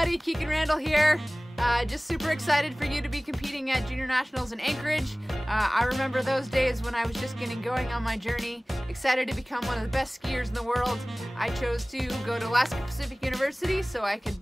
everybody, Kikkan Randall here. Uh, just super excited for you to be competing at Junior Nationals in Anchorage. Uh, I remember those days when I was just getting going on my journey, excited to become one of the best skiers in the world. I chose to go to Alaska Pacific University so I could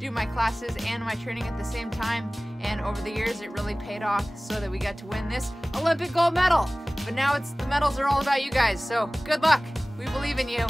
do my classes and my training at the same time. And over the years, it really paid off so that we got to win this Olympic gold medal. But now it's the medals are all about you guys, so good luck. We believe in you.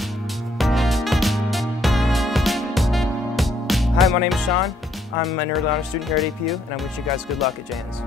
Hi, my name is Sean. I'm an early honor student here at APU, and I wish you guys good luck at JNs.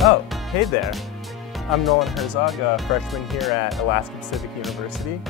Oh, hey there. I'm Nolan Herzog, a freshman here at Alaska Pacific University.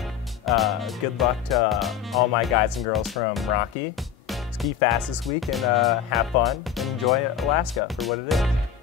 Uh, good luck to uh, all my guys and girls from Rocky. Ski fast this week and uh, have fun and enjoy Alaska for what it is.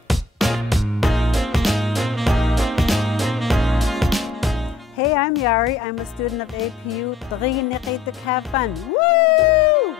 Yari. I'm a student of APU. Have fun. Woo!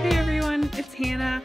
Hey everyone, it's Hannah.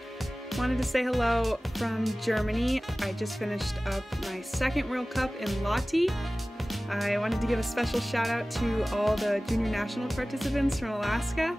Wanted to say hello from Germany. I just finished up my second World Cup in Lahti. I wanted to give a special shout out to all the junior national participants from Alaska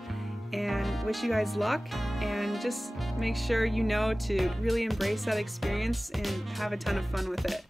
and wish you guys luck and just make sure you know to really embrace that experience and have a ton of fun with it.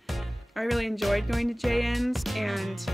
I really enjoyed going to JNs and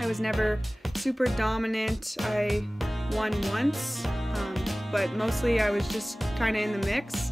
I was never super dominant. I won once, um, but mostly I was just kind of in the mix.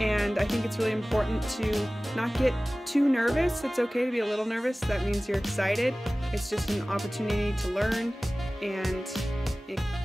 And I think it's really important to not get too nervous. It's okay to be a little nervous. That means you're excited. It's just an opportunity to learn and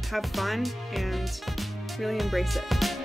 have fun and really embrace it.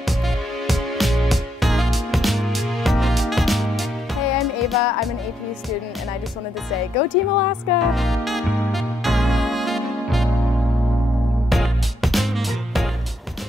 Ava. I'm an AP student and I just wanted to say, go Team Alaska!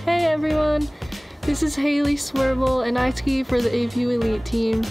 Hey everyone, this is Hailey Swirbul and I ski for the APU Elite team.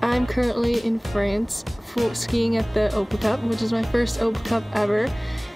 I'm currently in France skiing at the Open Cup, which is my first Open Cup ever.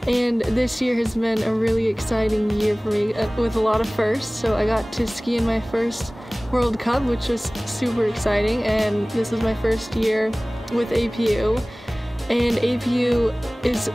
And this year has been a really exciting year for me uh, with a lot of firsts. So I got to ski in my first World Cup, which was super exciting. And this was my first year with APU. And APU is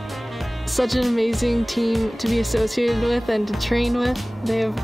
such an amazing team to be associated with and to train with. They have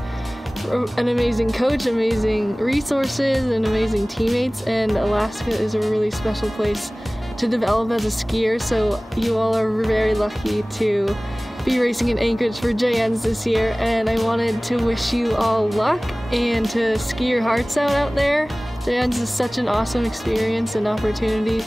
an amazing coach, amazing resources, and amazing teammates. And Alaska is a really special place to develop as a skier, so you all are very lucky to be racing in Anchorage for JNs this year, and I wanted to wish you all luck and to ski your hearts out out there. JNs is such an awesome experience and opportunity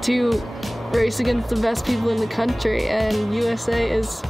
to race against the best people in the country, and USA is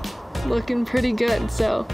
looking pretty good, so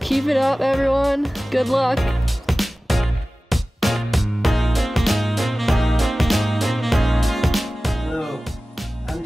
keep it up everyone. Good luck.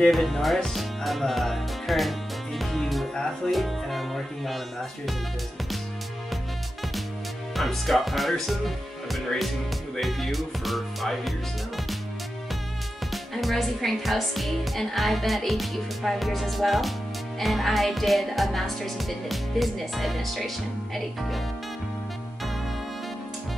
David Norris. I'm a current APU athlete and I'm working on a master's in business. I'm Scott Patterson. I've been racing with APU for five years now. I'm Rosie Frankowski and I've been at APU for five years as well. And I did a master's in business administration at APU.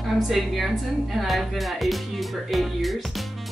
I'm Sadie Bjornsen and I've been at APU for eight years.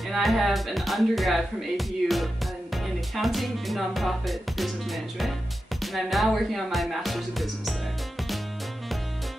And I have an undergrad from APU uh, accounting and nonprofit business management, and I'm now working on my master's of business there.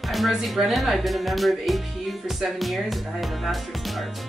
I'm Rosie Brennan. I've been a member of APU for seven years, and I have a master's in arts.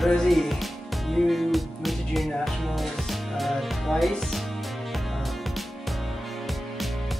Rosie, you went to junior nationals uh, twice. Um,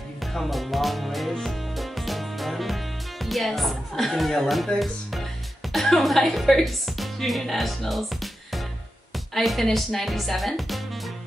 you've come a long ways since then. Yes. Um, in the Olympics. my first junior nationals I finished 97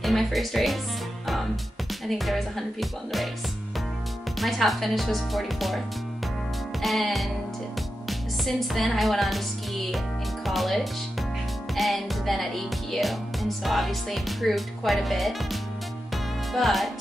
in my first race. Um, I think there was 100 people in the race. My top finish was 44th. And since then I went on to ski in college and then at APU. And so obviously improved quite a bit. But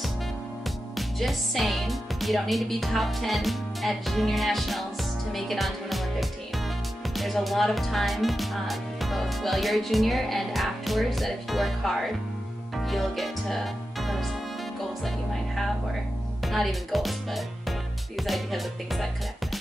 just saying, you don't need to be top 10 at junior nationals to make it onto an Olympic team. There's a lot of time um, both while you're a junior and afterwards that if you work hard, you'll get to those goals that you might have, or not even goals, but these ideas of things that could happen.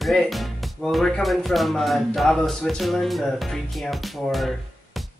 Great. Well, we're coming from uh, Davos, Switzerland, the pre-camp for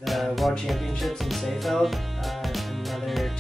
the World Championships in Seefeld. Uh,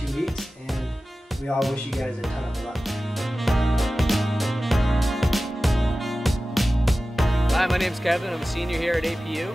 two weeks, and we all wish you guys a ton of luck. Hi, my name's Kevin. I'm a senior here at APU.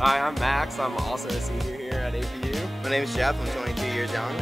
Hi, I'm Max. I'm also a senior here at APU. My name is Jeff. I'm 22 years young.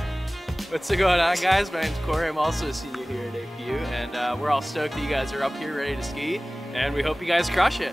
What's going on, guys? My name's Corey. I'm also a senior here at APU, and uh, we're all stoked that you guys are up here ready to ski, and we hope you guys crush it.